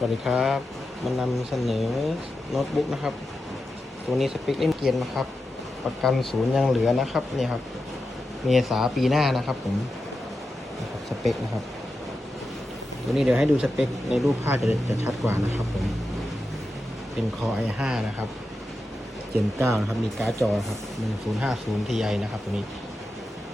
สวัสดีครับมันำเสนอโน้ตบุ๊กนะครับ ตัวนี้สเปคเล่นเกียนนะครับ ประกันศูนย์ยังเหลือนะครับเนี่ยครับ เมษาปีหน้านะครับผมนะครับสเปคนะครับ ตัวนี้เดี๋ยวให้ดูสเปคในรูปภาพจะจะชัดกว่านะครับผม เป็น Core i5 นะครับ Gen 9นะครับ มีการ์ดจอครับ1050 Ti นะครับ ตัวนี้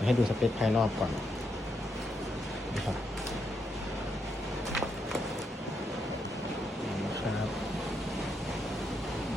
ให้ดูสเปคภายนอกก่อนนะครับ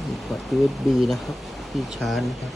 มี พอร์ต USB นะครับ ที่ชาร์จนะครับ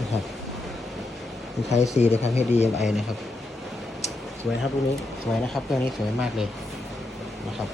นะครับมีไทป์ C เลยครับให้ DMI นะครับ สวยนะครับรุ่นนี้สวยนะครับเครื่องนี้สวยมากเลยนะครับ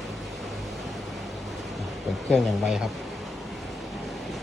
เปิดเครื่องอย่างไวครับ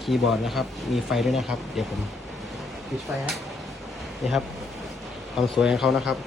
คีย์บอร์ดนะครับ มีไฟด้วยนะครับ เดี๋ยวผมปิดไฟฮะนี่ครับความสวยของเขานะครับ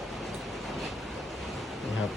นี่ครับ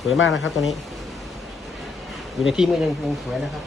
สวยมากนะครับตัวนี้ อยู่ในที่มืดยังยังสวยนะครับ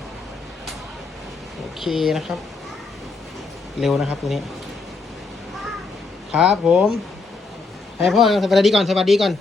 โอเคนะครับ เร็วนะครับตัวนี้ ครับผมให้พ่อสวัสดีก่อนสวัสดีก่อน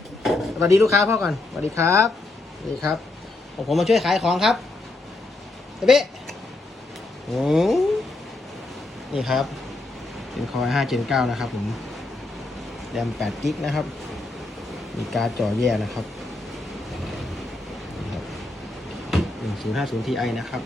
สวัสดีลูกค้าพ่อก่อนสวัสดีครับสวัสดีครับผมผมมาช่วยขายของครับเบ๊ะอืมนี่ครับเป็นคอย5 Gen 9นะครับผมแรม8กิกนะครับ มีการ์ดจอแย่นะครับ 1050 Ti นะครับ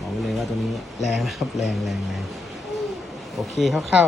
บอกไว้เลยว่าตัวนี้แรงนะครับ แรงแรงแรงโอเคคร่า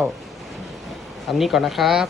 ๆอันนี้ก่อนนะครับ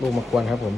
ลูมากวนครับผม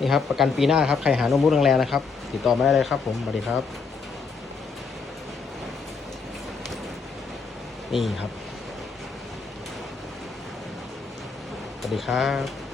นี่ครับ ประกันปีหน้าครับใครหาโน้ตบุ๊กแรงๆนะครับ ติดต่อมาได้เลยครับ ผมสวัสดีครับ นี่ครับสวัสดีครับ